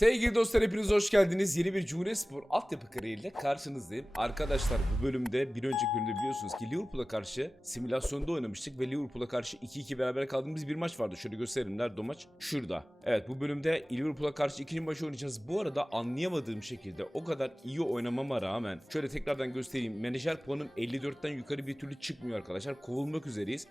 Sevgili dostlar hepiniz hoş geldiniz. Yeni bir Cumhuriyet Spor altyapı kariyeriyle karşınızdayım. Arkadaşlar bu bölümde bir önceki bölümde biliyorsunuz ki Liverpool'a karşı simülasyonda oynamıştık ve Liverpool'a karşı 2-2 beraber kaldığımız bir maç vardı. Şöyle gösterelim nerede o maç? Şurada. Evet bu bölümde Liverpool'a karşı ikinci maçı oynayacağız. Bu arada anlayamadığım şekilde o kadar iyi oynamama rağmen şöyle tekrardan göstereyim. Menajer puanım 54'ten yukarı bir türlü çıkmıyor arkadaşlar. Kovulmak üzereyiz.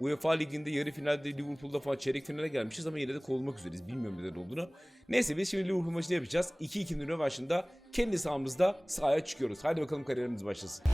UEFA Ligi'nde yarı finalde Liverpool'da falan çeyrek finale gelmişiz ama yine de kovulmak üzereyiz. Bilmiyorum neden olduğunu. Neyse biz şimdi Liverpool maçını yapacağız. 2-2'nin rövanşında kendi sahamızda sahaya çıkıyoruz. Hadi bakalım kariyerimiz başlasın.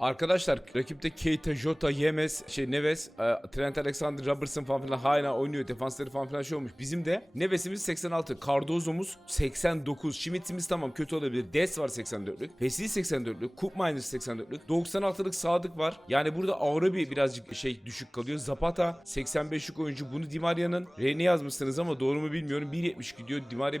Arkadaşlar rakipte Keita, Jota, Yemes, şey Neves, e, Trent Alexander, Robertson falan filan hala oynuyor. Defansları falan filan şey olmuş. Bizim de Neves'imiz 86, Cardozo'muz 89, Schmidt'imiz tamam kötü olabilir. Des var 84'lük, Pesli 84'lük, Kup Miners 84'lük, 96'lık Sadık var. Yani burada Aurabi birazcık şey düşük kalıyor. Zapata 85'lik oyuncu. Bunu Di Maria'nın R'ni yazmışsınız ama doğru mu bilmiyorum. 1.70 gidiyor. Di Maria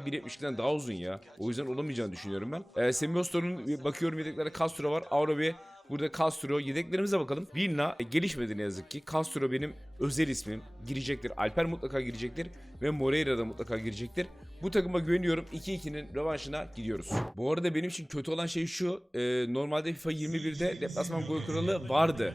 1.72'den daha uzun ya. O yüzden olamayacağını düşünüyorum ben. E, Semiostor'un bakıyorum yedeklere Castro var. Aurabi Burada Castro yedeklerimize bakalım. Vilna e, gelişmedi ne yazık ki. Castro benim özel ismim. Girecektir. Alper mutlaka girecektir. Ve Moreira da mutlaka girecektir. Bu takıma güveniyorum. 2-2'nin rövanşına gidiyoruz. Bu arada benim için kötü olan şey şu. e, normalde FIFA 21'de deplasman gol kuralı vardı.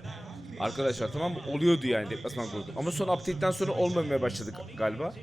Arkadaşlar tamam mı? Oluyordu yani deplasman gol kuralı. Ama son update'den sonra olmamaya başladık galiba.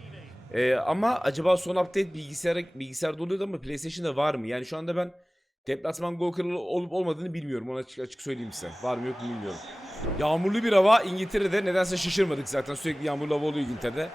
E, ama acaba son update bilgisayara, bilgisayarda oluyordu ama PlayStation'da var mı? Yani şu anda ben Deplasman gol kralı olup olmadığını bilmiyorum. Ona açık açık söyleyeyim size. Var mı yok mu bilmiyorum. Yağmurlu bir hava İngiltere'de nedense şaşırmadık zaten. Sürekli yağmurlu hava oluyor İngiltere'de.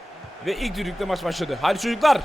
Ve ilk düdükle maç başladı. Hadi çocuklar.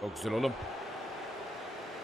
Çok güzel oğlum.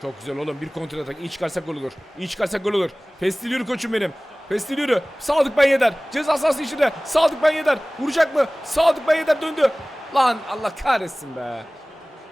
Çok güzel oğlum. Bir kontrol atak. İyi çıkarsak gol olur. İyi çıkarsak gol olur. Pestil yürü koçum benim. Pestil yürü. Sadık ben yeder. Ceza sahası içinde. Sadık ben yeder. Vuracak mı? Sadık ben yeder döndü. Lan Allah kahretsin be.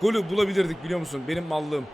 Golü bulabilirdik biliyor musun? Benim mallığım.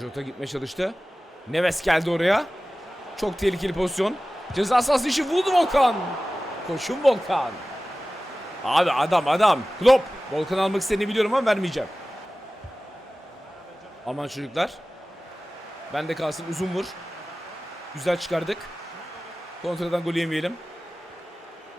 Jota gitmeye çalıştı. Neves geldi oraya. Çok tehlikeli pozisyon. Ceza sahası işi vurdu Volkan. Koşun Volkan. Abi adam adam. Klopp. Volkan almak istediğini biliyorum ama vermeyeceğim. Aman çocuklar. Ben de kalsın uzun vur. Güzel çıkardık. Kontradan gol yemeyelim.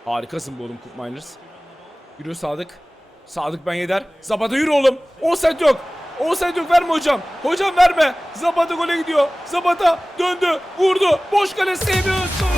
Harikasın bu oğlum Cook Miners. Yürü Sadık. Sadık ben yeder. Zapata yürü oğlum. Offside yok. Offside yok verme hocam. Hocam verme. Zapata gole gidiyor. Zapata döndü. Vurdu. Boş kale Semih Öztürk.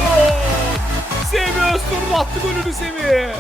Semih Öztürk attı golünü Semih.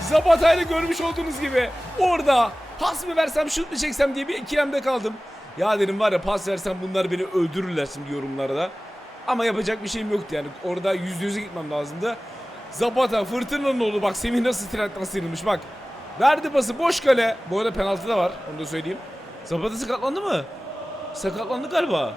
Zapata ile görmüş olduğunuz gibi. Orada pas mı versem şut mu çeksem diye bir ikilemde kaldım. Ya dedim var ya pas versem bunlar beni öldürürler şimdi yorumlarda. Ama yapacak bir şeyim yoktu yani. Orada yüzde yüze gitmem lazımdı. Zapata fırtınanın oğlu bak Semih nasıl trendden sıyrılmış bak. Verdi pası boş kale. Bu arada penaltı da var onu da söyleyeyim. Zapata sakatlandı mı? Sakatlandı galiba.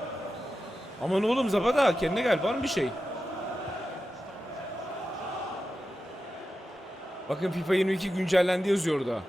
Aman oğlum Zapata kendine gel var mı bir şey? Bakın FIFA 22 güncellendi yazıyor orada.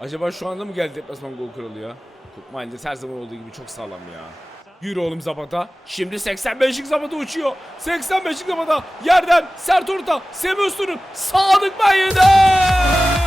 Acaba şu anda mı geldi deplasman gol kralı ya? Cook Miners her zaman olduğu gibi çok sağlam ya. Yürü oğlum Zapata. Şimdi 85'lik Zapata uçuyor. 85'lik Zapata. Yerden sert orta. Semih Öztürk'ün Sadık Bayı'dan.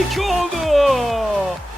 İki oldu.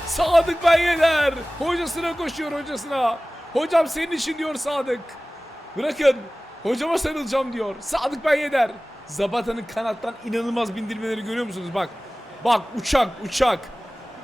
Sadık Bayı'der. Hocasına koşuyor hocasına. Hocam senin için diyor Sadık. Bırakın. Hocama sarılacağım diyor. Sadık Bayı'der. Zapata'nın kanattan inanılmaz bindirmeleri görüyor musunuz? Bak. Bak uçak uçak.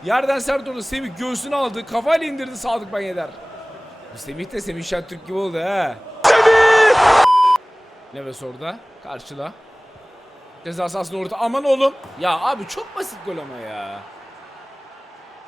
Yerden sert orta Semih göğsünü aldı. Kafayla indirdi Sadık Banyeder. Bu Semih de Semih Şentürk gibi oldu ha. Semih! Neves orada. Karşıla. Ceza sahasına orta. Aman oğlum. Ya abi çok basit gol ama ya.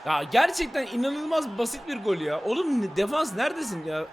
Ya gerçekten inanılmaz basit bir gol ya. Oğlum defans neredesin ya?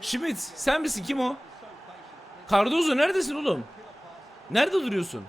Schmidt sen misin kim o? Cardozo neredesin oğlum? Nerede duruyorsun?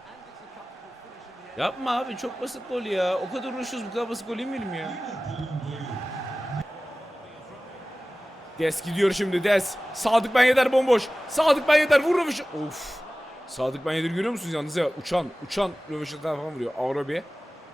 Yapma abi çok basit gol ya. O kadar uğraşıyoruz bu kadar basit gol yemeyelim ya. Des gidiyor şimdi Des. Sadık ben yeder bomboş. Sadık ben yeder vur röveşi. Of. Sadık ben yeder görüyor musunuz yalnız ya? Uçan uçan röveşi falan vuruyor. Aurabi.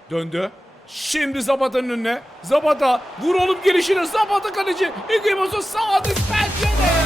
Döndü. Şimdi Zapata'nın önüne. Zapata vur oğlum gelişine. Zapata kaleci. İki basın Sadık ben yeder.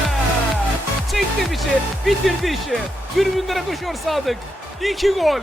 Çekti bir şey. Bitirdi işi. Tribünlere koşuyor Sadık. İki gol.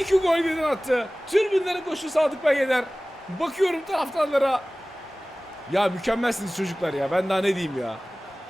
İki gol birden attı. Tribünlere koşu Sadık Bayeder. Bakıyorum taraftarlara. Ya mükemmelsiniz çocuklar ya. Ben daha ne diyeyim ya.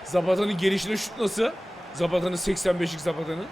Zapata'nın gelişine şut nasıl? Zapata'nın 85'lik Zapata'nın.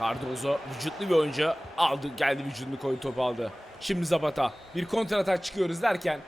Cardozo vücutlu bir oyuncu aldı geldi vücudunu koydu topu aldı. Şimdi Zapata bir kontra atak çıkıyoruz derken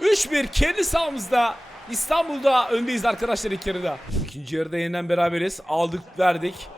3-1 kendi sahamızda İstanbul'da öndeyiz arkadaşlar ilk yarıda. İkinci yarıda yeniden beraberiz. Aldık verdik.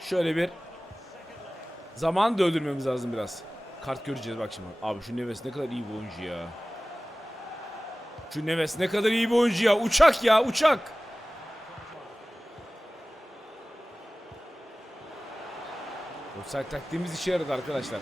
Şöyle bir zaman da öldürmemiz lazım biraz. Kart göreceğiz bak şimdi. Abi şu Neves ne kadar iyi bir oyuncu ya. Şu Neves ne kadar iyi bir oyuncu ya. Uçak ya uçak. Offside taktiğimiz işe yaradı arkadaşlar.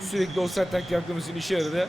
Sürekli offside taktiği yaptığımız için işe yaradı.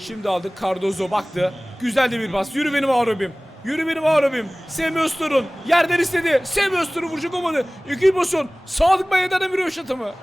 Şimdi aldık. Cardozo baktı. Güzel de bir pas. Yürü benim ağrabim. Yürü benim ağrabim. Semih Öztur'un yerden istedi. Semih Öztur'un vuracak olmadı. İki pozisyon. Sadık Baya'dan emir şatımı.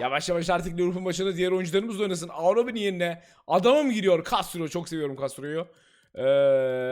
Yavaş yavaş artık Liverpool maçında diğer oyuncularımız da oynasın. Avrupa'nın yerine adamım giriyor. Castro. Çok seviyorum Castro'yu. Ee,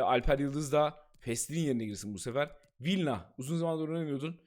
Alper Yıldız da Fesli'nin yerine girsin bu sefer. Vilna. Uzun zamandır oynamıyordun.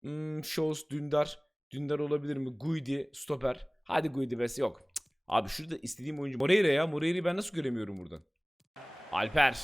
Hmm, Scholes, Dündar. Dündar olabilir mi? Guidi, stoper. Hadi Guidi bes yok. Abi şurada istediğim oyuncu Moreira ya. Moreira'yı ben nasıl göremiyorum buradan? Alper.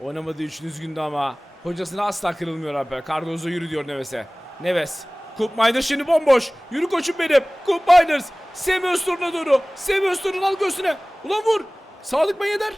Oynamadığı için üzgündü ama hocasına asla kırılmıyor Alper. Cardozo yürü diyor Neves'e. Neves. Kup Miners şimdi bomboş. Yürü koçum benim. Kup Miners. Semih Öztur'una doğru. Semih Öztur'un al göğsüne. Ulan vur. Sağlık mı eder?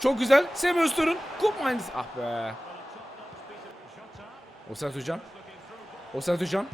Çok güzel. Semih Öztur'un. Kup Miners. Ah be. Osat hocam. Osat hocam.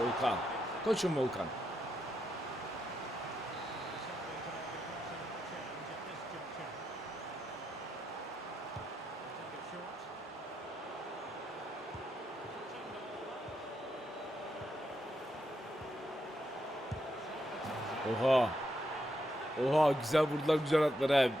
Volkan. Koçum Volkan. Oha. Oha güzel vurdular güzel attılar abi.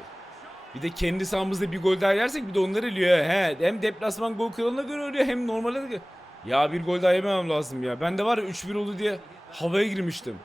Bir de kendi sahamızda bir gol daha yersek bir de onlar eliyor. He. Hem deplasman gol kralına göre ölüyor hem normalde de. Ya bir gol daha yememem lazım ya. Ben de var ya 3-1 oldu diye havaya girmiştim.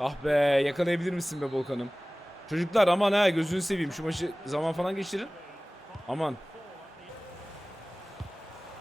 Ah be yakalayabilir misin be Volkan'ım? Çocuklar aman ha gözünü seveyim şu maçı zaman falan geçirin. Aman.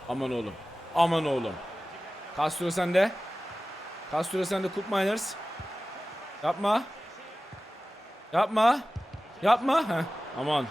Aman oğlum. Aman oğlum. Castro sende. Castro sende Cook Miners. Yapma. Yapma. Yapma. Heh. Aman.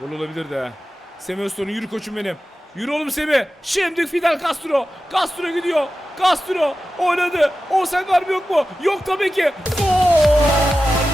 Gol olabilir de. Semih yürü koçum benim. Yürü oğlum Semih. Şimdi Fidel Castro. Castro gidiyor. Castro oynadı. Olsen var mı yok mu? Yok tabii ki. Gol!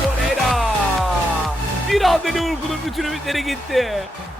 Moreira. Bir anda Liverpool'un bütün ümitleri gitti.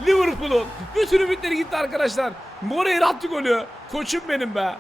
Liverpool'un bütün ümitleri gitti arkadaşlar. Moreira attı golü. Koçum benim be.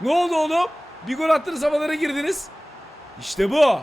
Ne oldu oğlum? Bir gol attınız havalara girdiniz. İşte bu.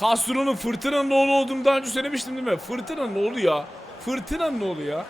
Castro'nun fırtınanın oğlu olduğunu daha önce söylemiştim değil mi? Fırtınanın oğlu ya. Fırtınanın oğlu ya.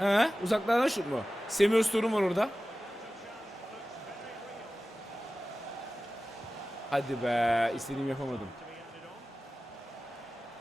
He, uzaklardan şut mu? Semih Öztur'un var orada. Hadi be, istediğimi yapamadım.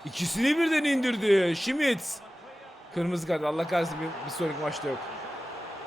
İkisini birden indirdi. Schmitz. Kırmızı kart. Allah kahretsin bir, bir sonraki maçta yok.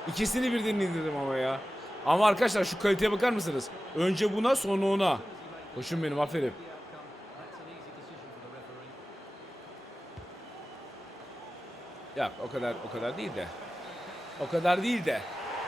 İkisini birden indirdim ama ya. Ama arkadaşlar şu kaliteye bakar mısınız? Önce buna sonra ona. Koşun benim aferin. Yok o kadar o kadar değil de. O kadar değil de.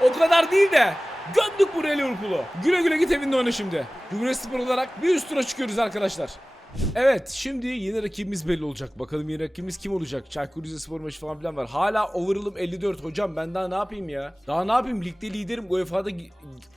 O kadar değil de. Gömdük buraya Liverpool'u. Güle güle git evinde oyna şimdi. Cumhuriyet Spor olarak bir üst tura çıkıyoruz arkadaşlar. Evet şimdi yeni rakibimiz belli olacak. Bakalım yeni rakibimiz kim olacak? Çaykur Rizespor maçı falan filan var. Hala overall'ım 54 hocam ben daha ne yapayım ya? Daha ne yapayım? Ligde liderim. UEFA'da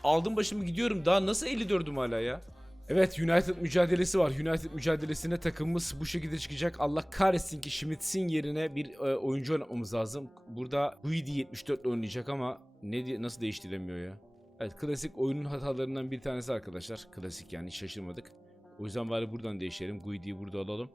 aldım başımı gidiyorum. Daha nasıl 54'üm hala ya? Evet United mücadelesi var. United mücadelesine takımımız bu şekilde çıkacak. Allah kahretsin ki Schmitz'in yerine bir e, oyuncu oynatmamız lazım. Burada Guidi 74 ile oynayacak ama ne diye- nasıl değiştiremiyor ya? Evet klasik oyunun hatalarından bir tanesi arkadaşlar. Klasik yani şaşırmadık. O yüzden bari buradan değiştirelim. Guidi'yi burada alalım.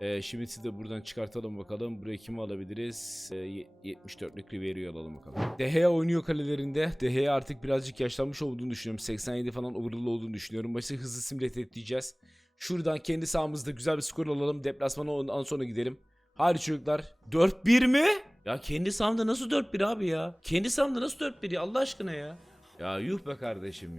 Ee, Schmitz'i de buradan çıkartalım bakalım. Buraya kimi alabiliriz? Ee, ye- 74'lük Ribery'i alalım bakalım. De Gea oynuyor kalelerinde. De Gea artık birazcık yaşlanmış olduğunu düşünüyorum. 87 falan overall olduğunu düşünüyorum. Maçı hızlı simüle edeceğiz. Şuradan kendi sahamızda güzel bir skor alalım. Deplasmana ondan sonra gidelim. Hadi çocuklar. 4-1 mi? Ya kendi sahamda nasıl 4-1 abi ya? Kendi sahamda nasıl 4-1 ya Allah aşkına ya? Ya yuh be kardeşim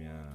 ya.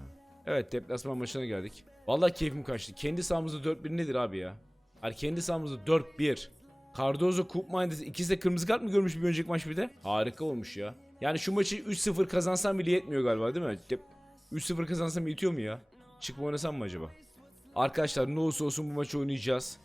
Evet deplasman maçına geldik. Vallahi keyfim kaçtı. Kendi sahamızda 4-1 nedir abi ya? Hani kendi sahamızda 4-1. Cardozo, Koopmeiners ikisi de kırmızı kart mı görmüş bir önceki maç bir de? Harika olmuş ya. Yani şu maçı 3-0 kazansam bile yetmiyor galiba değil mi? De- 3-0 kazansam yetiyor mu ya? Çıkma oynasam mı acaba? Arkadaşlar ne olursa olsun bu maçı oynayacağız.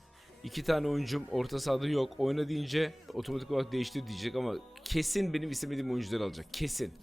İki tane oyuncum orta sahada yok. Oyna deyince otomatik olarak değiştir diyecek ama kesin benim istemediğim oyuncuları alacak. Kesin.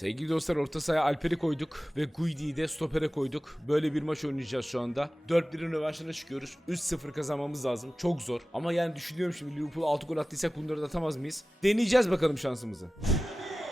Sevgili dostlar orta sahaya Alper'i koyduk ve Guidi'yi de stopere koyduk. Böyle bir maç oynayacağız şu anda. 4-1'in rövanşına çıkıyoruz. 3-0 kazanmamız lazım. Çok zor. Ama yani düşünüyorum şimdi Liverpool 6 gol attıysak bunları da atamaz mıyız? Deneyeceğiz bakalım şansımızı.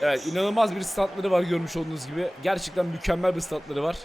Evet inanılmaz bir statları var görmüş olduğunuz gibi. Gerçekten mükemmel bir statları var.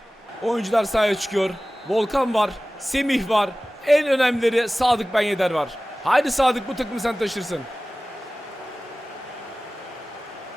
Oyuncular sahaya çıkıyor. Volkan var. Semih var. En önemlileri Sadık Ben Yeder var. Haydi Sadık bu takımı sen taşırsın.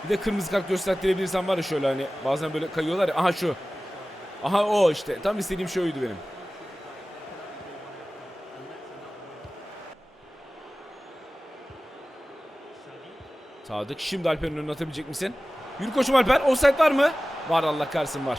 Bir de kırmızı kart göstertirebilirsen var ya şöyle hani bazen böyle kayıyorlar ya. Aha şu. Aha o işte. Tam istediğim şey oydu benim. Sadık şimdi Alper'in önüne atabilecek misin? Yürü koçum Alper. Offside var mı? Var Allah kahretsin var.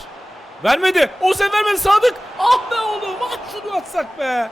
Vermedi. Offside vermedi Sadık. Ah be oğlum. Ah şunu atsak be.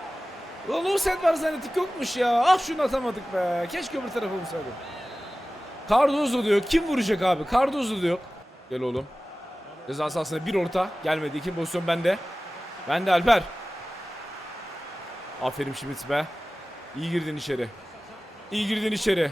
Ulan offside var zannettik yokmuş ya. Ah şunu atamadık be. Keşke öbür tarafa vursaydım. Cardozo diyor. Kim vuracak abi? Cardozo diyor. Gel oğlum. Ceza sahasına bir orta. Gelmedi. İki pozisyon bende. Bende Alper. Aferin Schmitz be. İyi girdin içeri. İyi girdin içeri.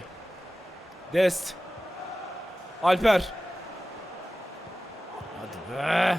Dest. Alper. Hadi be.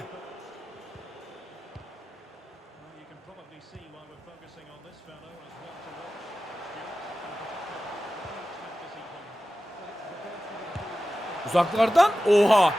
Uzaklardan oha.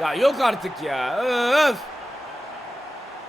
Ya yok artık ya. Öf.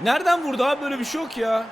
Nereden vurdu abi böyle bir şey yok ya.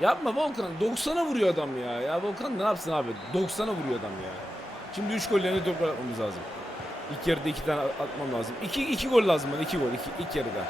Yapma Volkan 90'a vuruyor adam ya. Ya Volkan ne yapsın abi? 90'a vuruyor adam ya. Şimdi 3 gollerini 4 gol atmamız lazım. İlk yarıda 2 tane atmam lazım. 2 2 gol lazım bana 2 gol 2 ilk yarıda.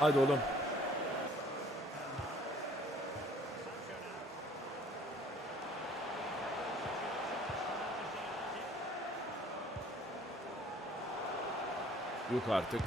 Hadi oğlum. Yok artık.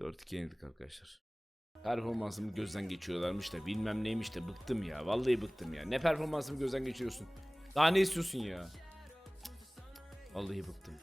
Dört 2 yenildik arkadaşlar. Performansımı gözden geçiriyorlarmış da bilmem neymiş de bıktım ya. Vallahi bıktım ya. Ne performansımı gözden geçiriyorsun? Daha ne istiyorsun ya? Vallahi bıktım.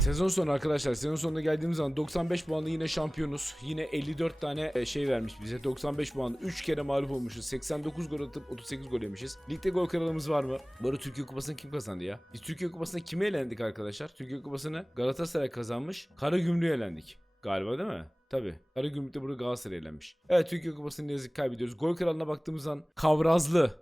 Sezon sonu arkadaşlar. Sezon sonuna geldiğimiz zaman 95 puanlı yine şampiyonuz. Yine 54 tane e, şey vermiş bize. 95 puan. 3 kere mağlup olmuşuz. 89 gol atıp 38 gol yemişiz. Ligde gol kralımız var mı? Bu arada Türkiye Kupası'nı kim kazandı ya? Biz Türkiye Kupası'nda kime elendik arkadaşlar? Türkiye Kupası'nı Galatasaray kazanmış. Karagümrük'e elendik. Galiba değil mi? Tabi. Karagümrük'te burada Galatasaray elenmiş. Evet Türkiye Kupası'nı ne yazık kaybediyoruz. Gol kralına baktığımız zaman Kavrazlı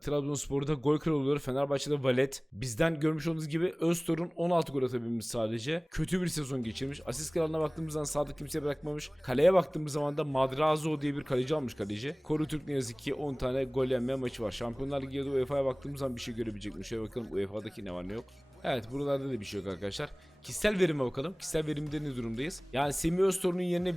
Trabzonspor'da gol kralı oluyor. Fenerbahçe'de Valet. Bizden görmüş olduğunuz gibi Öztor'un 16 gol atabilmiş sadece. Kötü bir sezon geçirmiş. Asist kralına baktığımız zaman Sadık kimseye bırakmamış. Kaleye baktığımız zaman da Madrazo diye bir kaleci almış kaleci. Koru Türk ne yazık ki 10 tane gol yenme maçı var. Şampiyonlar Ligi ya da UEFA'ya baktığımız zaman bir şey görebilecek mi? Şöyle bakalım UEFA'daki ne var ne yok. Evet buralarda da bir şey yok arkadaşlar. Kişisel verime bakalım. Kişisel verimde ne durumdayız? Yani Semih Öztor'un yerine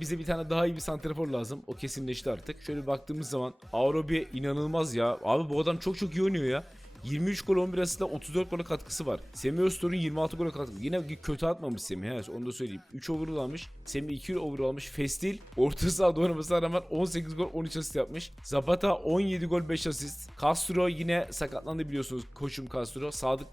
bize bir tane daha iyi bir santrafor lazım. O kesinleşti artık. Şöyle baktığımız zaman Avrobi inanılmaz ya. Abi bu adam çok çok iyi oynuyor ya. 23 gol 11 asistle 34 gol katkısı var. Semih Öztor'un 26 gol katkısı. Yine kötü atmamış Semih. Evet onu da söyleyeyim. 3 overall almış. Semih 2 overall almış. Festil orta sahada oynamasına rağmen 18 gol 13 asist yapmış. Zapata 17 gol 5 asist. Castro yine sakatlandı biliyorsunuz. Koçum Castro. Sadık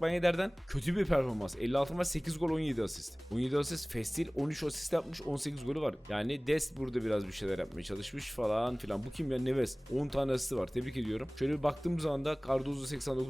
Banyeder'den kötü bir performans. 56 maç 8 gol 17 asist. 17 asist. Festil 13 asist yapmış. 18 golü var. Yani Dest burada biraz bir şeyler yapmaya çalışmış falan filan. Bu kim ya Neves? 10 tane asisti var. Tebrik ediyorum. Şöyle bir baktığımız zaman da Cardozo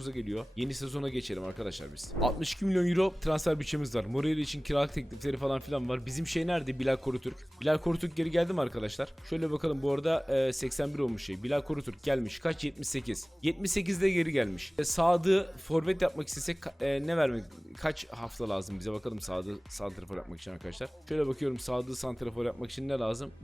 89'a geliyor. Yeni sezona geçelim arkadaşlar biz. 62 milyon euro transfer bütçemiz var. Moreira için kiralık teklifleri falan filan var. Bizim şey nerede? Bilal Korutürk. Bilal Korutürk geri geldi mi arkadaşlar? Şöyle bakalım bu arada e, 81 olmuş şey. Bilal Korutürk gelmiş. Kaç? 78. 78'de geri gelmiş. E, Sadığı forvet yapmak istesek e, ne vermek? Kaç hafta lazım bize bakalım Sadığı santrafor yapmak için arkadaşlar. Şöyle bakıyorum Sadığı santrafor yapmak için ne lazım?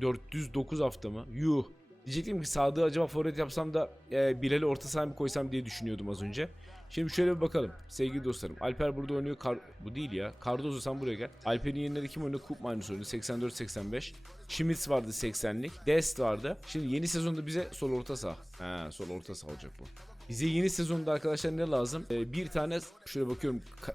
409 hafta mı? Yuh. Diyecektim ki Sadığı acaba forvet yapsam da e, Bilal'i orta sahaya mı koysam diye düşünüyordum az önce. Şimdi şöyle bir bakalım sevgili dostlarım. Alper burada oynuyor. Kar- bu değil ya. Cardozo sen buraya gel. Alper'in yerine kim oynuyor? Kup Minus oynuyor. 84-85. Schmitz vardı 80'lik. Dest vardı. Şimdi yeni sezonda bize sol orta saha. Ha, sol orta saha olacak bu. Bize yeni sezonda arkadaşlar ne lazım? Ee, bir tane şöyle bakıyorum. Ka-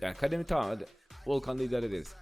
yani kademi tamam hadi. Volkan'da idare ederiz.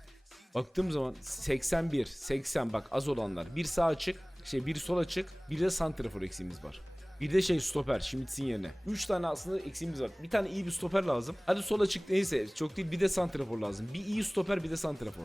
Baktığım zaman 81, 80 bak az olanlar. Bir sağ açık, şey bir sol açık, bir de santrafor eksiğimiz var. Bir de şey stoper Schmitz'in yerine. 3 tane aslında eksiğimiz var. Bir tane iyi bir stoper lazım. Hadi sol açık neyse çok değil bir de santrafor lazım. Bir iyi stoper bir de santrafor.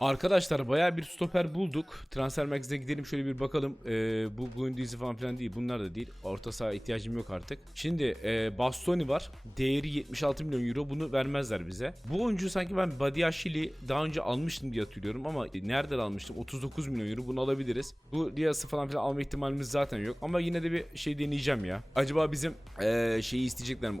Arkadaşlar bayağı bir stoper bulduk. Transfer merkezine gidelim şöyle bir bakalım. Ee, bu Gundizi falan filan değil. Bunlar da değil. Orta saha ihtiyacım yok artık. Şimdi e, Bastoni var. Değeri 76 milyon euro. Bunu vermezler bize. Bu oyuncu sanki ben Badiashili daha önce almıştım diye hatırlıyorum ama nereden almıştım? 39 milyon euro. Bunu alabiliriz. Bu Diaz'ı falan filan alma ihtimalimiz zaten yok. Ama yine de bir şey deneyeceğim ya. Acaba bizim e, şeyi isteyecekler mi?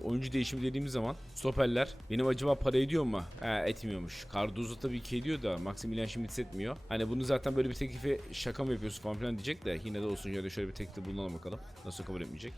Oyuncu değişimi dediğimiz zaman stoperler benim acaba para ediyor mu? He, etmiyormuş. Cardozo tabii ki ediyor da Maximilian Schmitz etmiyor. Hani bunu zaten böyle bir teklifi şaka mı yapıyorsun falan filan diyecek de yine de olsun ya şöyle bir teklif bulunalım bakalım. Nasıl kabul etmeyecek.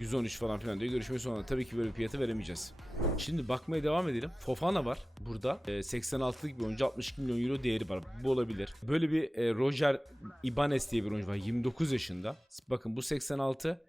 113 falan filan diyor. Görüşme sonunda tabii ki böyle bir fiyatı veremeyeceğiz. Şimdi bakmaya devam edelim. Fofana var burada. E, 86'lık bir oyuncu 62 milyon euro değeri var. Bu olabilir. Böyle bir e, Roger Ibanez diye bir oyuncu var. 29 yaşında. Bakın bu 86.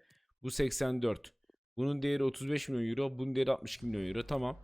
Bu 84. Bunun değeri 35 milyon euro. Bunun değeri 62 milyon euro. Tamam.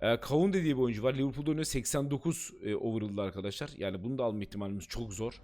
E, Kavun dediği bir oyuncu var. Liverpool'da oynuyor 89 e, overall'da arkadaşlar. Yani bunu da alma ihtimalimiz çok zor.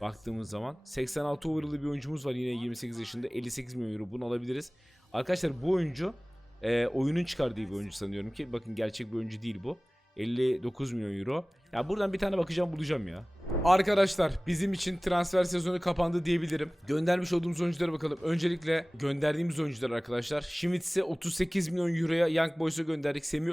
Baktığımız zaman 86 overall'lı bir oyuncumuz var yine 28 yaşında 58 milyon euro bunu alabiliriz. Arkadaşlar bu oyuncu e, oyunun çıkardığı bir oyuncu sanıyorum ki bakın gerçek bir oyuncu değil bu. 59 milyon euro. Ya buradan bir tane bakacağım bulacağım ya. Arkadaşlar bizim için transfer sezonu kapandı diyebilirim. Göndermiş olduğumuz oyunculara bakalım. Öncelikle gönderdiğimiz oyuncular arkadaşlar. Schmitz'e 38 milyon euroya Young Boys'a gönderdik. Semih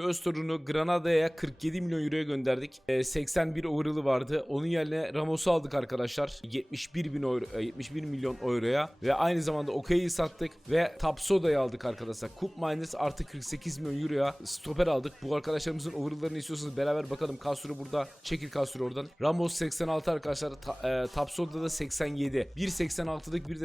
Öztorun'u Granada'ya 47 milyon euroya gönderdik. Ee, 81 overall'ı vardı. Onun yerine Ramos'u aldık arkadaşlar. 71 bin euro, e, 71 milyon euroya ve aynı zamanda Okay'ı sattık ve Tapsoda'yı aldık arkadaşlar. Cup Miners artı 48 milyon euroya stoper aldık. Bu arkadaşlarımızın overall'larını istiyorsanız beraber bakalım. Castro burada. Çekil Castro oradan. Ramos 86 arkadaşlar. Ta, e, Tapsoda'da da 87. Bir 86'lık bir de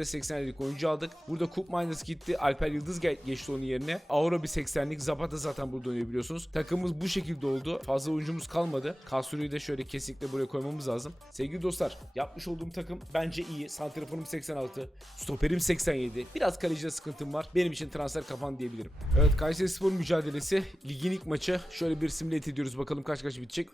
87'lik oyuncu aldık. Burada Cup Miners gitti. Alper Yıldız ge- geçti onun yerine. Aura bir 80'lik. Zapata zaten burada oynuyor biliyorsunuz. Takımımız bu şekilde oldu. Fazla oyuncumuz kalmadı. Castro'yu da şöyle kesinlikle buraya koymamız lazım. Sevgili dostlar yapmış olduğum takım bence iyi. Santraforum 86. Stoperim 87. Biraz kalecide sıkıntım var. Benim için transfer kapan diyebilirim. Evet Kayseri Spor mücadelesi. Ligin ilk maçı. Şöyle bir simüle ediyoruz. Bakalım kaç kaç bitecek.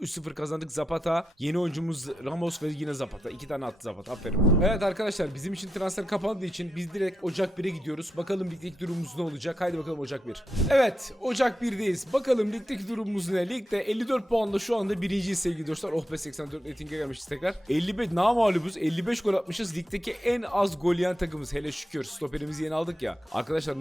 3-0 kazandık. Zapata. Yeni oyuncumuz Ramos ve yine Zapata. İki tane attı Zapata. Aferin. Evet arkadaşlar bizim için transfer kapandığı için biz direkt Ocak 1'e gidiyoruz. Bakalım ligdeki durumumuz ne olacak. Haydi bakalım Ocak 1. Evet Ocak 1'deyiz. Bakalım ligdeki durumumuz ne? Ligde 54 puanla şu anda birinciyiz sevgili dostlar. Oh be 84 ratinge gelmişiz tekrar. 55 namalubuz. 55 gol atmışız. Ligdeki en az gol yiyen takımız. Hele şükür. Stoperimizi yeni aldık ya. Arkadaşlar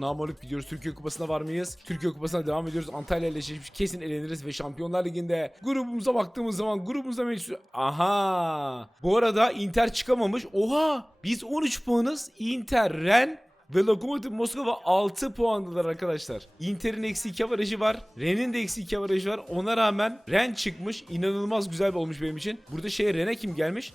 namalup gidiyoruz. Türkiye Kupası'na var mıyız? Türkiye Kupası'na devam ediyoruz. Antalya ile. Kesin eleniriz ve Şampiyonlar Ligi'nde grubumuza baktığımız zaman grubumuzda mevcut. Aha. Bu arada Inter çıkamamış. Oha. Biz 13 puanız. Inter, Ren ve Lokomotiv Moskova 6 puandalar arkadaşlar. Inter'in eksi 2 avarajı var. Ren'in de eksi 2 avarajı var. Ona rağmen Ren çıkmış. İnanılmaz güzel olmuş benim için. Burada şey Ren'e kim gelmiş?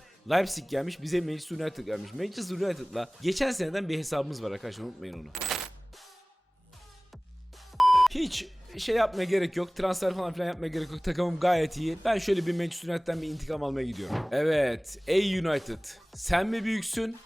Leipzig gelmiş. Bize Manchester United gelmiş. Manchester United'la geçen seneden bir hesabımız var arkadaşlar. Unutmayın onu. Hiç şey yapmaya gerek yok. Transfer falan filan yapmaya gerek yok. Takımım gayet iyi. Ben şöyle bir Manchester United'den bir intikam almaya gidiyorum. Evet. Ey United. Sen mi büyüksün?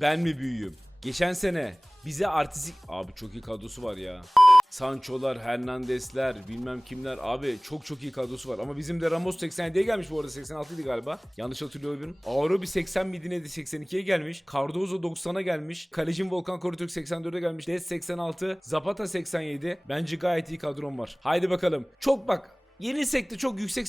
Ben mi büyüğüm? Geçen sene bize artistik... Abi çok iyi kadrosu var ya. Sancho'lar, Hernandez'ler, bilmem kimler. Abi çok çok iyi kadrosu var. Ama bizim de Ramos 87'ye gelmiş bu arada. 86 idi galiba. Yanlış hatırlıyor olabilirim. Auro bir 80 miydi neydi? 82'ye gelmiş. Cardozo 90'a gelmiş. Kalecim Volkan Korutürk 84'e gelmiş. Des 86. Zapata 87. Bence gayet iyi kadrom var. Haydi bakalım. Çok bak. Yenilsek de çok yüksek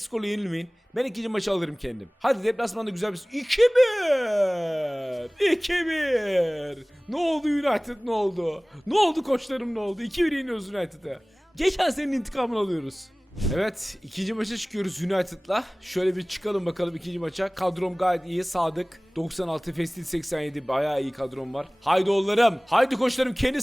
skorla yenilmeyin. Ben ikinci maçı alırım kendim. Hadi deplasmanda güzel bir... 2-1! 2-1! Ne oldu United ne oldu? Ne oldu koçlarım ne oldu? 2-1 yeniyoruz United'a. Geçen senenin intikamını alıyoruz. Evet ikinci maça çıkıyoruz United'la. Şöyle bir çıkalım bakalım ikinci maça. Kadrom gayet iyi. Sadık 96, Festil 87 bayağı iyi kadrom var. Haydi oğullarım. Haydi koçlarım kendi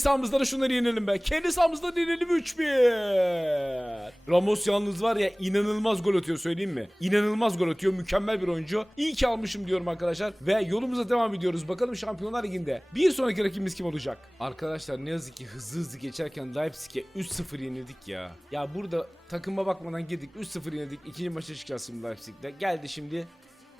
sahamızda da şunları yenelim be. Kendi sahamızda da yenelim 3-1. Ramos yalnız var ya inanılmaz gol atıyor söyleyeyim mi? İnanılmaz gol atıyor. Mükemmel bir oyuncu. İyi ki almışım diyorum arkadaşlar. Ve yolumuza devam ediyoruz. Bakalım Şampiyonlar Ligi'nde bir sonraki rakibimiz kim olacak? Arkadaşlar ne yazık ki hızlı hızlı geçerken Leipzig'e 3-0 yenildik ya. Ya burada takıma bakmadan girdik 3-0 yenildik. İkinci maça çıkacağız şimdi Leipzig'de. Geldi şimdi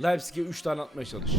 Leipzig'e 3 tane atmaya çalış.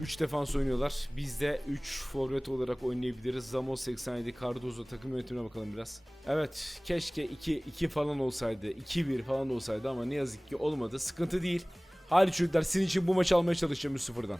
3 defans oynuyorlar. Biz de 3 forvet olarak oynayabiliriz. Zamos 87, Cardozo takım yönetimine bakalım biraz. Evet, keşke 2 2 falan olsaydı, 2-1 falan olsaydı ama ne yazık ki olmadı. Sıkıntı değil. Hadi çocuklar sizin için bu maçı almaya çalışacağım 3-0'dan.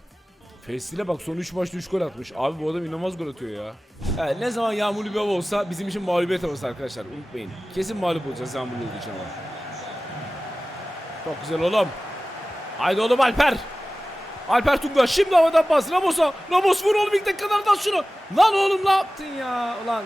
Festil'e bak son 3 maçta 3 gol atmış. Abi bu adam inanılmaz gol atıyor ya. Evet, ne zaman yağmurlu bir hava olsa bizim için mağlubiyet havası arkadaşlar. Unutmayın. Kesin mağlup olacağız yağmurlu olduğu için. Çok güzel oğlum. Haydi oğlum Alper. Alper Tunga şimdi havadan pas. Ramos'a. Ramos vur oğlum ilk dakikalardan şunu. Lan oğlum ne yaptın ya? Ulan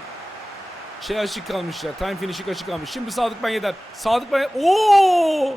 şey açık kalmış ya. Time finishing açık kalmış. Şimdi Sadık ben yeder. Sadık ben Oo!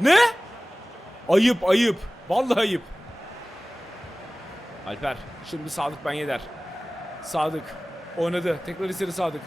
Ne? Ayıp ayıp. Vallahi ayıp. Alper şimdi Sadık ben yeder. Sadık oynadı. Tekrar istedi Sadık.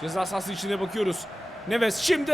Ceza sahası içine bakıyoruz. Neves şimdi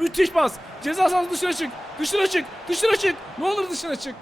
müthiş pas. Ceza sahası dışına çık. Dışına çık. Dışına çık. Ne olur dışına çık.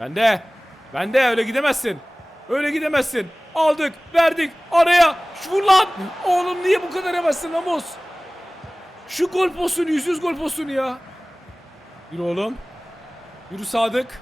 Bende. Bende öyle gidemezsin. Öyle gidemezsin. Aldık, verdik, araya. Şu vur lan. Oğlum niye bu kadar yemezsin Ramos? Şu gol pozisyonu, yüz yüz gol pozisyonu ya. Yürü oğlum. Yürü Sadık.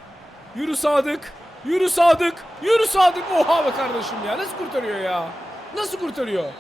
Yürü Sadık. Yürü Sadık. Yürü Sadık. Oha be kardeşim ya. Nasıl kurtarıyor ya? Nasıl kurtarıyor?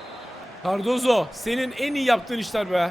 Cardozo senin en iyi yaptığın işler be.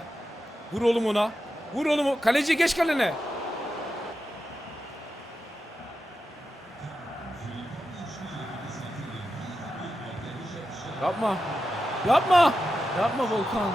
Vur oğlum ona. Vur oğlum. Kaleci geç kalene. Yapma. Yapma. Yapma Volkan.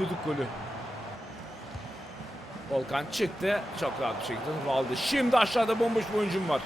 Yuduk golü. Volkan çıktı. Çok rahat bir şekilde aldı. Şimdi aşağıda bomboş bir oyuncum var.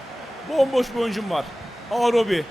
Bomboş bir oyuncum var. Arobi.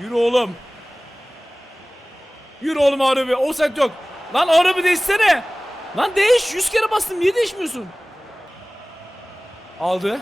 Yürü oğlum. Yürü oğlum Arobi. Offside yok. Lan Arobi değişsene. Lan değiş. Yüz kere bastım. Niye değişmiyorsun? Aldı.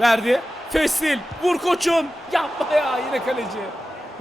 Verdi. Festil. Vur koçum. Yapma ya. Yine kaleci.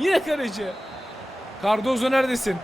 Yine kaleci. Cardozo neredesin?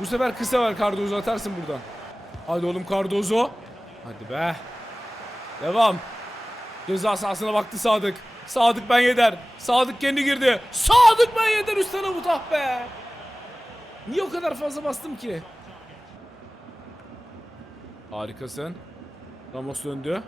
Bu sefer kısa var Cardozo atarsın buradan. Hadi oğlum Cardozo. Hadi be. Devam. Ceza sahasına baktı Sadık. Sadık ben yeder. Sadık kendi girdi. Sadık ben yeder üstüne bu tah be. Niye o kadar fazla bastım ki? Harikasın. Ramos döndü.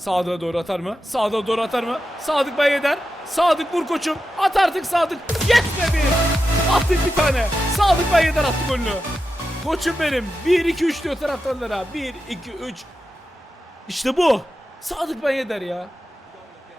Sadık'a doğru atar mı? Sadık'a doğru atar mı? Sadık ben yeder. Sadık vur koçum. At artık Sadık. Be Attık bir tane. Sadık ben yeder attı golünü. Koçum benim. 1 2 3 diyor taraftarlara. 1 2 3. İşte bu. Sadık ben yeder ya.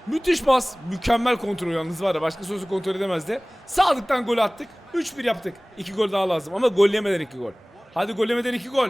Müthiş pas. Mükemmel kontrol yalnız var ya. Başka sözü kontrol edemezdi. Sadık'tan gol attık. 3-1 yaptık. 2 gol daha lazım ama gol yemeden 2 gol. Hadi gol yemeden 2 gol.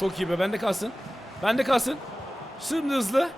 Çok iyi be. Bende kalsın. Bende kalsın. Şimdi hızlı.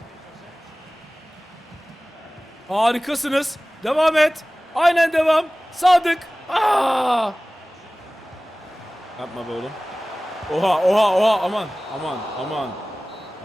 Harikasınız. Devam et. Aynen devam. Sadık. Aa! Yapma be oğlum. Oha oha oha aman aman aman.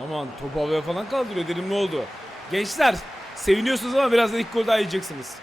Aman topu havaya falan kaldırıyor dedim ne oldu? Gençler seviniyorsunuz ama birazdan ilk gol daha yiyeceksiniz.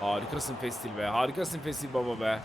Harikasın Festil be. Harikasın Festil baba be.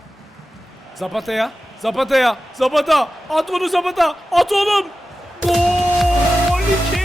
Zapata'ya. Zapata'ya. Zapata. At onu Zapata. At oğlum. Gol 2.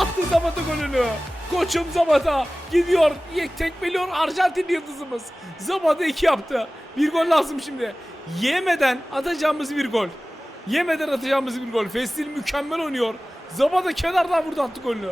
Attı Zapata golünü. Koçum Zapata. Gidiyor. Tekmeliyor Arjantin yıldızımız. Zapata 2 yaptı. Bir gol lazım şimdi. Yemeden atacağımız bir gol. Yemeden atacağımız bir gol. Festil mükemmel oynuyor. Zapata kenardan vurdu attı golünü.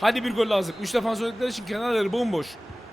Hadi bir gol lazım. 3 defans oynadıkları için kenarları bomboş.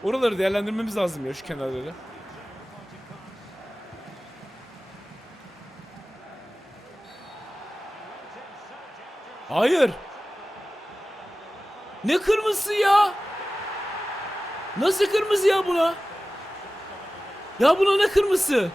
Oraları değerlendirmemiz lazım ya şu kenarları. Hayır. Ne kırmızısı ya? Nasıl kırmızı ya buna? Ya buna ne kırmızı?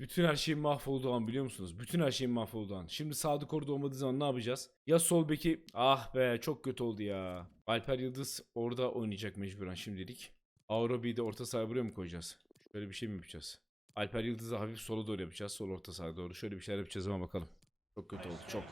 Bütün her şeyin mahvolduğu an biliyor musunuz? Bütün her şeyin mahvolduğu an. Şimdi Sadık orada olmadığı zaman ne yapacağız? Ya sol beki... Ah be çok kötü oldu ya. Alper Yıldız orada oynayacak mecburen şimdilik. Aurabi'yi de orta sahaya buraya mı koyacağız? Şöyle bir şey mi yapacağız? Alper Yıldız'ı hafif sola doğru yapacağız. Sol orta sahaya doğru. Şöyle bir şeyler yapacağız ama bakalım. Çok kötü oldu. Çok.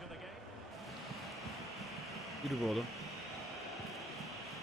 Yürü be oğlum.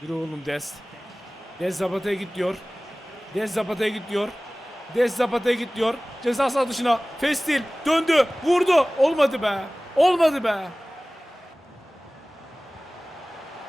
Yürü oğlum Des. Des Zapata'ya git diyor. Des Zapata'ya git diyor. Des Zapata'ya git diyor. Ceza sahası dışına. Festil döndü. Vurdu. Olmadı be. Olmadı be.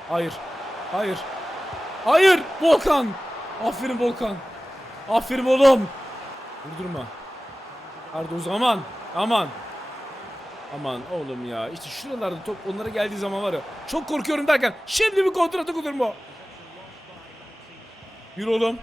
Hayır. Hayır. Hayır. Volkan. Aferin Volkan. Aferin oğlum. Vurdurma. Cardozo aman. Aman. Aman oğlum ya. İşte şuralarda top onlara geldiği zaman var ya. Çok korkuyorum derken. Şimdi bir kontratak olur mu? Yürü oğlum.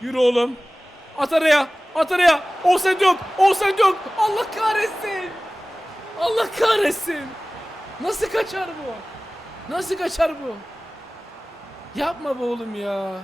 Yürü oğlum. At araya. At araya. Offside yok. Offside yok. Allah kahretsin. Allah kahretsin. Nasıl kaçar bu? Nasıl kaçar bu? Yapma be oğlum ya.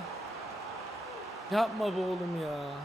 Yapma be oğlum ya.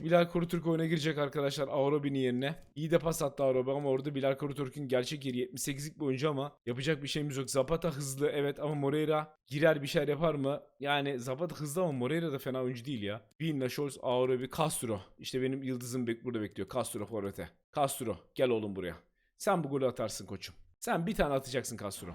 Bilal Kurutürk oyuna girecek arkadaşlar Aurobin'in yerine. İyi de pas attı Aurobi ama orada Bilal Kurutürk'ün gerçek yeri 78'lik bir oyuncu ama yapacak bir şeyimiz yok. Zapata hızlı evet ama Moreira girer bir şeyler yapar mı? Yani Zapata hızlı ama Moreira da fena oyuncu değil ya. Binla, Scholz, Aurobi, Castro. İşte benim yıldızım burada bekliyor. Castro forvete. Castro gel oğlum buraya. Sen bu golü atarsın koçum. Sen bir tane atacaksın Castro.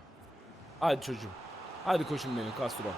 Hadi çocuğum. Hadi koçum benim Castro.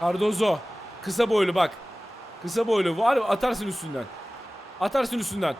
Cardozo. Kısa boylu bak. Kısa boylu var ya atarsın üstünden. Atarsın üstünden.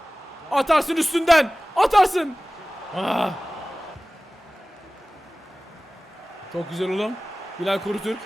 Atarsın üstünden. Atarsın. Ah. Çok güzel oğlum. Bilal Kurutürk.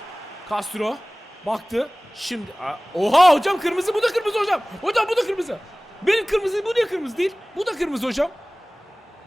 Castro. Baktı. Şimdi. Aa, Oha hocam kırmızı bu da kırmızı hocam. Hocam bu da kırmızı. Benim kırmızı bu niye kırmızı değil? Bu da kırmızı hocam.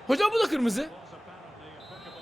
Hocam bu da kırmızı.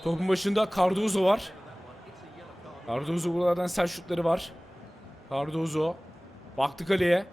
Topun başında Cardozo var. Cardozo buralardan sert şutları var. Cardozo. Baktı kaleye.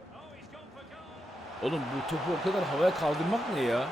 Oğlum bu topu o kadar havaya kaldırmak ne ya?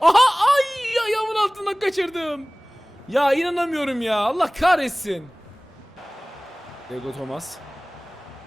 Aha ay ayağımın altından kaçırdım. Ya inanamıyorum ya. Allah kahretsin. Diego Thomas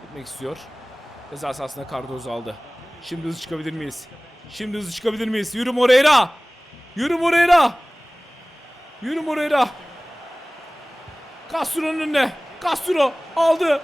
gitmek istiyor. Ceza sahasında Cardozo aldı. Şimdi hızlı çıkabilir miyiz? Şimdi hızlı çıkabilir miyiz? Yürü Moreira. Yürü Moreira. Yürü Moreira. Castro'nun önüne. Castro aldı.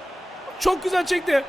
Çok güzel çekti.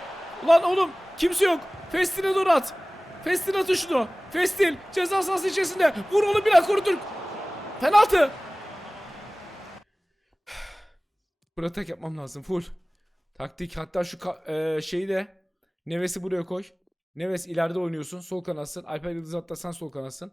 Ulan oğlum kimse yok. Festin'e doğru at. Festin atın şunu. Festin ceza sahası içerisinde. Vur onu Bilal Kurutürk. Penaltı. Full atak yapmam lazım full. Taktik hatta şu e, şeyi de Neves'i buraya koy. Neves ileride oynuyorsun. Sol kanatsın. Alper Yıldız hatta sen sol kanatsın.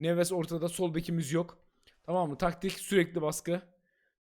Neves ortada. Sol bekimiz yok. Tamam mı? Taktik sürekli baskı.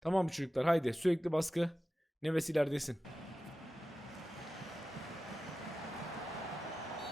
Tamam mı çocuklar? Haydi sürekli baskı. Neves ileridesin.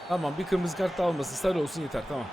Tamam bir kırmızı kart daha olmasın. Sarı olsun yeter tamam.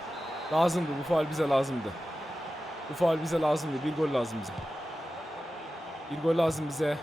Lazımdı bu faal bize lazımdı. Bu faal bize lazımdı. Bir gol lazım bize. Bir gol lazım bize.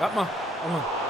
Yapma. Aman.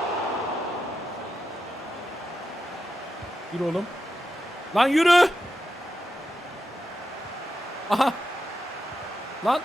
Yürü oğlum. Lan yürü. Aha. Lan.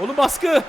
Oğlum baskı.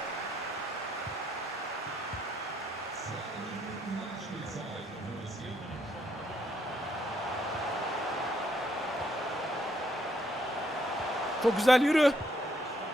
Çok güzel yürü.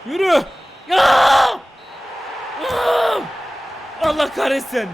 Yürü. Aa! Allah kahretsin.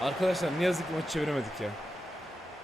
Arkadaşlar ne yazık ki maçı çeviremedik ya.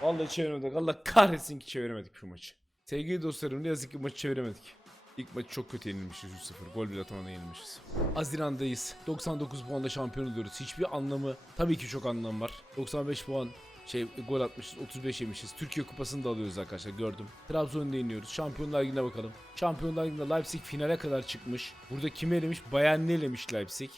Vallahi çeviremedik. Allah kahretsin ki çeviremedik şu maçı. Sevgili dostlarım ne yazık ki maçı çeviremedik. İlk maçı çok kötü yenilmişiz 3-0. Gol bile atamadan yenilmişiz. Haziran'dayız. 99 puanla şampiyon oluyoruz. Hiçbir anlamı tabii ki çok anlamı var. 95 puan şey gol atmışız 35 yemişiz. Türkiye kupasını da alıyoruz arkadaşlar gördüm. Trabzon'da yeniyoruz. Şampiyonlar Ligi'ne bakalım. Şampiyonlar Ligi'nde Leipzig finale kadar çıkmış. Burada kimi elemiş? Bayern'i elemiş Leipzig.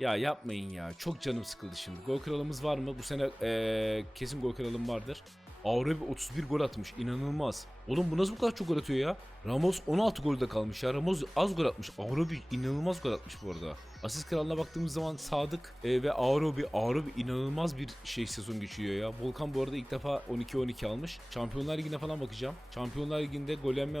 Ya yapmayın ya. Çok canım sıkıldı şimdi. Gol kralımız var mı? Bu sene eee, kesin gol kralım vardır. Avrupa 31 gol atmış. İnanılmaz. Oğlum bu nasıl bu kadar çok gol atıyor ya? Ramos 16 golde kalmış ya. Ramos az gol atmış. Avrupa inanılmaz gol atmış bu arada. Asist kralına baktığımız zaman Sadık e, ve Avrupa Avrupa inanılmaz bir şey sezon geçiriyor ya. Volkan bu arada ilk defa 12-12 almış. Şampiyonlar Ligi'ne falan bakacağım. Şampiyonlar Ligi'nde gol yenme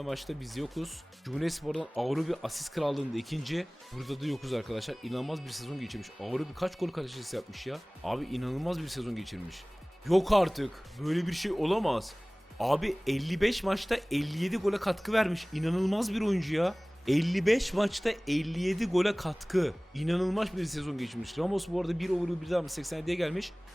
maçta biz yokuz. Cumhuriyetspor'dan Avrupa asist krallığında ikinci. Burada da yokuz arkadaşlar. İnanılmaz bir sezon geçirmiş. Avrupa kaç gol kaçırısı yapmış ya? Abi inanılmaz bir sezon geçirmiş. Yok artık. Böyle bir şey olamaz. Abi 55 maçta 57 gole katkı vermiş. İnanılmaz bir oyuncu ya. 55 maçta 57 gole katkı. İnanılmaz bir sezon geçirmiş. Ramos bu arada 1 over 1'den 87'ye gelmiş.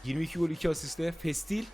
22 gol 2 asistle. Festil.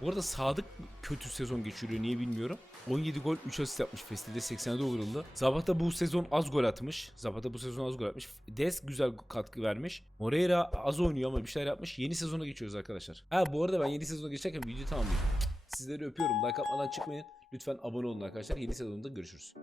Bu arada Sadık kötü sezon geçiriyor niye bilmiyorum. 17 gol 3 asist yapmış Festil'de 87 overall'lı. Zapata bu sezon az gol atmış. Zapata bu sezon az gol atmış. Des güzel katkı vermiş. Moreira az oynuyor ama bir şeyler yapmış. Yeni sezona geçiyoruz arkadaşlar. Ha bu arada ben yeni sezona geçerken video tamamlayayım. Sizleri öpüyorum. Like atmadan çıkmayın. Lütfen abone olun arkadaşlar. Yeni sezonda görüşürüz.